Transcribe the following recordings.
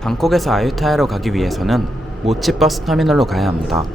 방콕에서 아유타야로 가기 위해서는 모치 버스 터미널로 가야 합니다.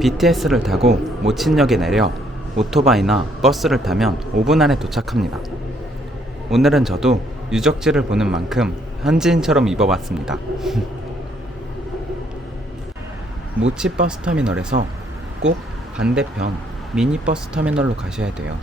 BTS를 타고 모친역에 내려 오토바이나 버스를 타면 5분 안에 도착합니다. 오늘은 저도 유적지를 보는 만큼 현지인처럼 입어봤습니다. 모치 버스 터미널에서 꼭 반대편 미니 버스 터미널로 가셔야 돼요.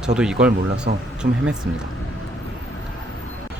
저도 이걸 몰라서 좀 헤맸습니다.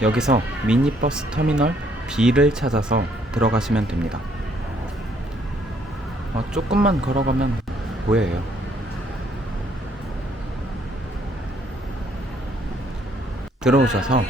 여기서 미니버스 터미널 B를 찾아서 들어가시면 됩니다. 어, 조금만 걸어가면 보여요. 들어오셔서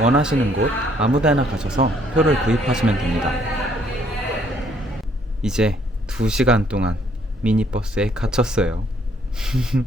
원하시는 곳 아무데나 가셔서 표를 구입하시면 됩니다. 이제 2시간 동안 미니버스에 갇혔어요.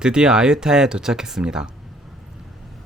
드디어 아유타에 도착했습니다.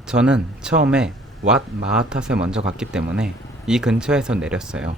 저는 처음에 왓 마하탓에 먼저 갔기 때문에 이 근처에서 내렸어요.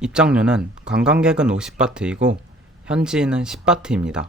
입장료는 관광객은 50바트이고 현지인은 10바트입니다.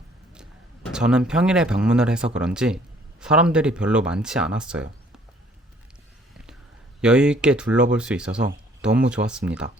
저는 평일에 방문을 해서 그런지 사람들이 별로 많지 않았어요. 여유 있게 둘러볼 수 있어서 너무 좋았습니다.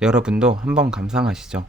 여러분도 한번 감상하시죠.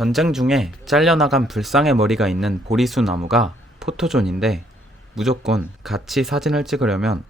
전쟁 중에 잘려나간 불상의 머리가 있는 보리수 나무가 포토존인데 무조건 같이 사진을 찍으려면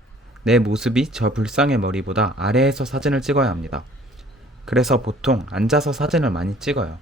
내 모습이 저 불상의 머리보다 아래에서 사진을 찍어야 합니다. 그래서 보통 앉아서 사진을 많이 찍어요.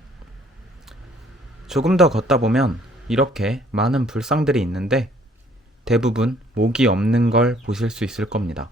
조금 더 걷다 보면 이렇게 많은 불상들이 있는데 대부분 목이 없는 걸 보실 수 있을 겁니다.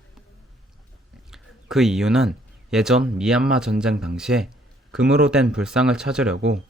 그 이유는 예전 미얀마 전쟁 당시에 금으로 된 불상을 찾으려고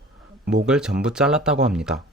목을 전부 잘랐다고 합니다.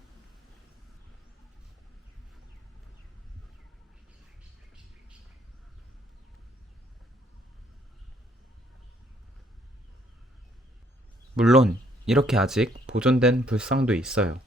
물론 이렇게 아직 보존된 불상도 있어요.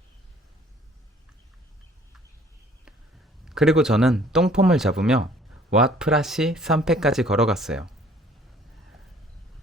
그리고 저는 똥폼을 잡으며 왓 프라시 3패까지 걸어갔어요.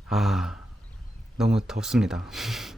아, 너무 덥습니다.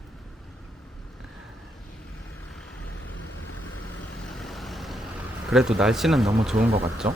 그래도 날씨는 너무 좋은 것 같죠?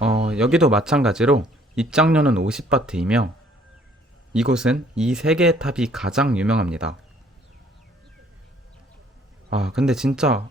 어, 여기도 마찬가지로 입장료는 50바트이며 이곳은 이 세 개의 탑이 가장 유명합니다. 아, 근데 진짜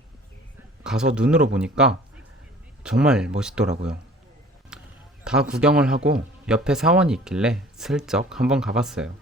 가서 눈으로 보니까 정말 멋있더라고요. 다 구경을 하고 옆에 사원이 있길래 슬쩍 한번 가봤어요.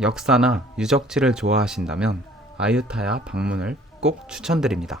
역사나 유적지를 좋아하신다면 아유타야 방문을 꼭 추천드립니다.